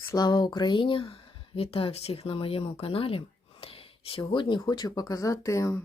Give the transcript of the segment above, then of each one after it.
Слава Україні! Вітаю всіх на моєму каналі. Сьогодні хочу показати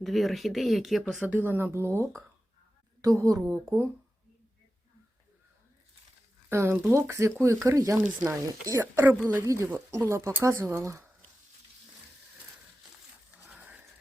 дві орхідеї, які я посадила на блок того року. Е, Блок з якої кори я не знаю. Я робила відео, була показувала.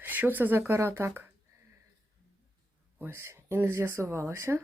Що це за кора так? Ось, і не з'ясувалося.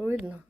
Видно?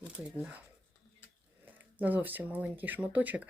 Видно. На зовсім маленький шматочок.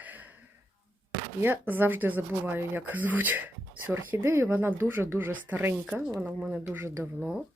Я завжди забуваю, як звуть цю орхідею. Вона дуже-дуже старенька, вона в мене дуже давно.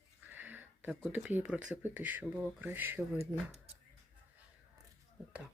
Так, куди б її процепити, щоб було краще видно. Отак.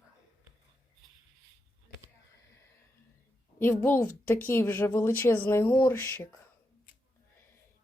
І був такий вже величезний горщик.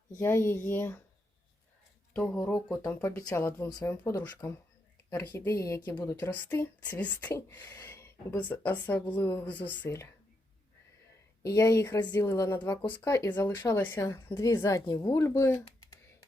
Я її того року там пообіцяла двом своїм подружкам орхідеї, які будуть рости, цвісти без особливих зусиль. І я їх розділила на два куска і залишалося дві задні вульби,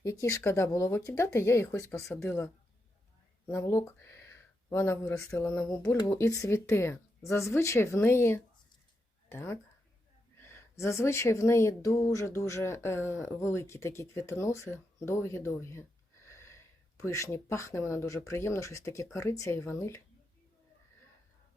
які шкода було викидати, я їх ось посадила на блок. Вона виростила нову бульбу і цвіте. Зазвичай в неї так. Зазвичай в неї дуже-дуже е, великі такі квітоноси, довгі-довгі. Пишні, пахне вона дуже приємно, щось таке кориця і ваниль.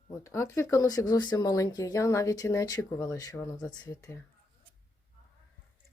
От. А квітконосик зовсім маленький. Я навіть і не очікувала, що воно зацвіте.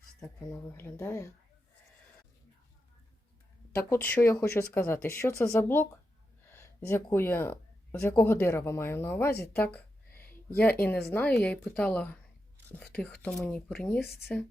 Ось так воно виглядає. Так от, що я хочу сказати, що це за блок, з, якої, з якого дерева маю на увазі, так я і не знаю. Я і питала в тих, хто мені приніс це.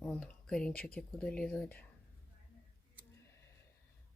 Вон, корінчики куди лізуть.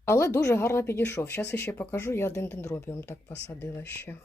Але дуже гарно підійшов. Зараз ще покажу, я один дендробіум так посадила ще.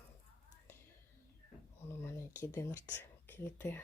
Вон у мене які денерці квіти.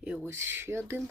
І ось ще один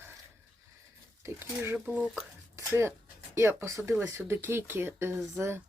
такий же блок. Це я посадила сюди кейки з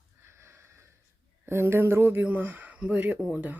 дендробіума беріода.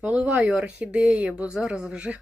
Поливаю орхідеї, бо зараз вже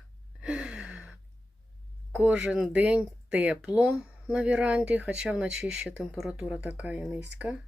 кожен день тепло на віранді, хоча вночі ще температура така і низька.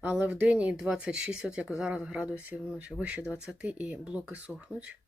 Але в день і 26, от як зараз градусів вночі, вище 20 і блоки сохнуть.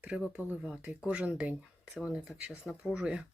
Треба поливати. І кожен день. Це вони так зараз напружує.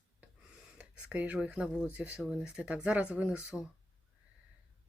Скоріше їх на вулиці все винести. Так, зараз винесу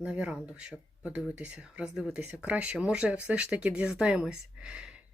на віранду, щоб подивитися, роздивитися краще. Може, все ж таки дізнаємось,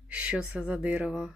що це за дерево.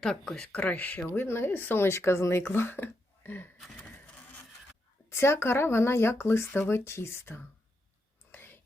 Так ось краще видно, і сонечко зникло. Ця кора, вона як листове тісто.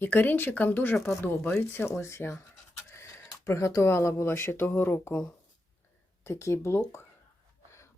І корінчикам дуже подобається. Ось я приготувала була ще того року такий блок,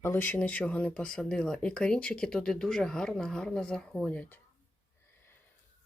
але ще нічого не посадила. І корінчики туди дуже гарно-гарно заходять.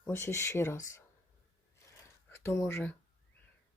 Ось іще раз. Хто може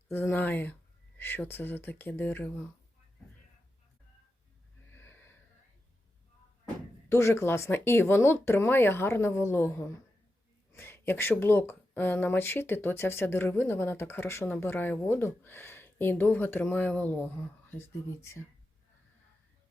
знає, що це за таке дерево. Дуже класно. І воно тримає гарно вологу. Якщо блок е, намочити, то ця вся деревина вона так хорошо набирає воду і довго тримає вологу. Ось дивіться.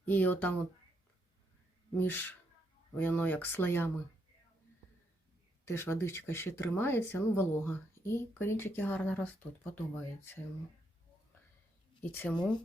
І отам от між воно як слоями. Теж водичка ще тримається, ну, волога. І корінчики гарно ростуть, подобається йому. І цьому,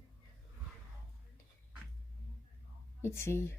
і цій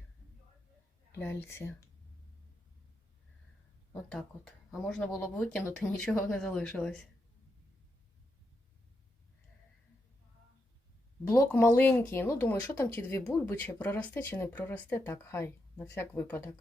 ляльці. Отак от, от. А можна було б викинути, нічого не залишилось. Блок маленький. Ну, думаю, що там ті дві бульби, чи проросте, чи не проросте, так, хай, на всяк випадок.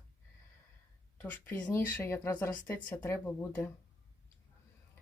Тож пізніше, як розростеться, треба буде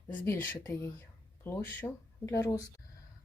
збільшити їй площу для росту.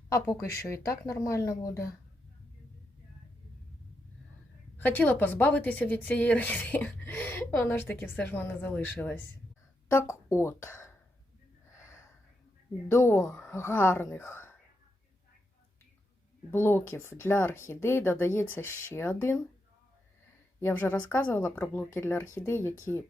А поки що і так нормально буде. Хотіла позбавитися від цієї орхідеї, воно ж таки все ж в мене залишилось. Так от, до гарних блоків для орхідей додається ще один. Я вже розказувала про блоки для орхідей, які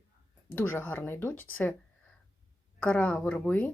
дуже гарно йдуть. Це кора верби,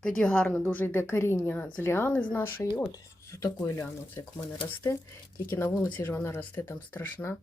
Тоді гарно дуже йде коріння з ліани з нашої. От з такої ліани, от як в мене росте. Тільки на вулиці ж вона росте там страшна.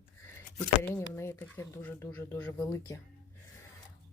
І коріння в неї таке дуже-дуже-дуже велике.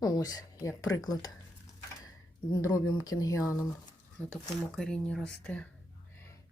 Ну, ось, як приклад, дендробіум кінгіаном на такому корінні росте.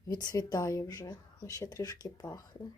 Відцвітає вже, ще трішки пахне.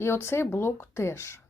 І оцей блок теж.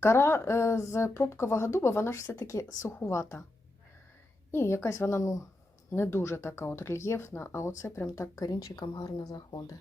Кара е, з пробкового дуба, вона ж все-таки сухувата. І якась вона, ну, не дуже така от рельєфна, а оце прям так корінчиком гарно заходить.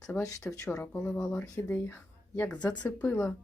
Це, бачите, вчора поливала орхідеї. Як зацепила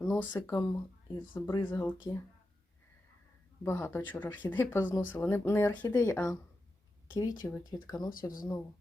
носиком із бризгалки. Багато вчора орхідей позносила. Не, не орхідей, а квітів і квітконосів знову.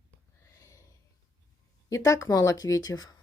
І так мало квітів.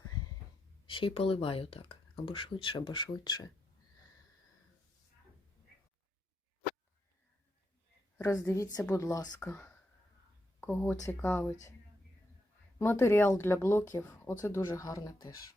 Ще й поливаю так. Або швидше, або швидше. Роздивіться, будь ласка, кого цікавить. Матеріал для блоків. Оце дуже гарне теж.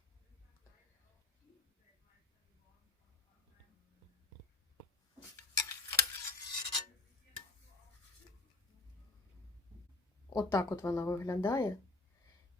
Отак от вона виглядає.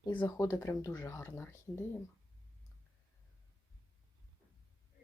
І заходить прям дуже гарно орхідеями.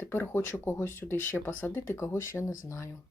Тепер хочу когось сюди ще посадити, кого ще не знаю.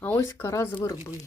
А ось кора з верби.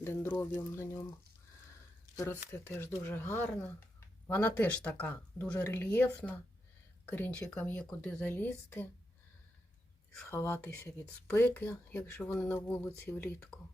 Дендробіум на ньому росте теж дуже гарно. Вона теж така дуже рельєфна. Корінчикам є куди залізти, сховатися від спеки, якщо вони на вулиці влітку.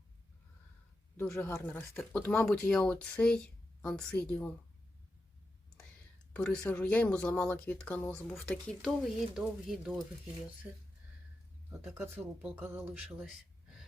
Дуже гарно росте. От, мабуть, я оцей ансидіум пересажу. Я йому зламала квітконос. Був такий довгий, довгий, довгий. Оце така царупалка залишилась.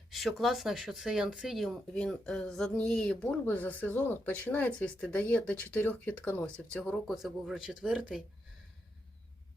Що класно, що цей ансидіум, він е, з однієї бульби за сезон починає цвісти, дає до чотирьох квітконосів. Цього року це був вже четвертий,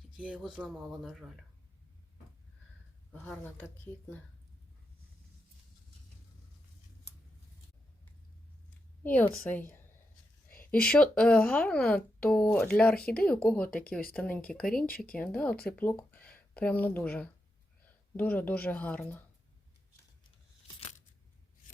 тільки я його зламала, на жаль. Гарно так квітне. І оцей. І що е, гарно, то для орхідеї, у кого такі ось тоненькі корінчики, да, оцей плуг прям ну дуже, дуже-дуже гарно.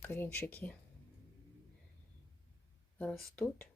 Корінчики ростуть.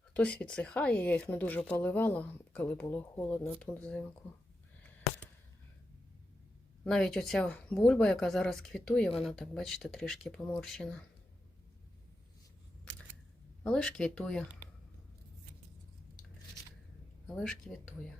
Хтось відсихає, я їх не дуже поливала, коли було холодно тут взимку. Навіть оця бульба, яка зараз квітує, вона так, бачите, трішки поморщена. Але ж квітує. Але ж квітує.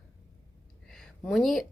Мені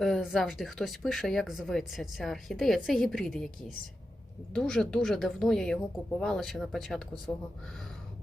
е, завжди хтось пише, як зветься ця орхідея. Це гібрид якийсь. Дуже-дуже давно я його купувала ще на початку свого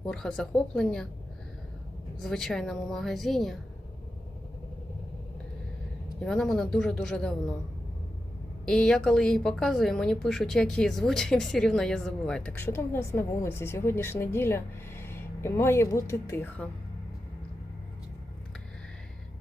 орхозахоплення в звичайному магазині. І вона мене дуже-дуже давно. І я коли їй показую, мені пишуть, як її звуть, і все рівно я забуваю. Так що там в нас на вулиці? Сьогодні ж неділя і має бути тихо.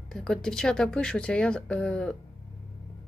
Так от дівчата пишуть, а я е,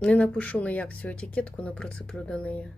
не напишу ніяк цю етикетку, не прицеплю до неї.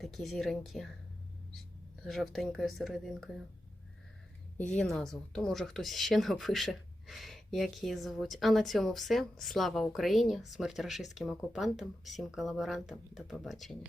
Такі зіронькі з жовтенькою серединкою. Її назву. То може хтось ще напише як її звуть. А на цьому все. Слава Україні! Смерть рашистським окупантам, всім колаборантам. До побачення.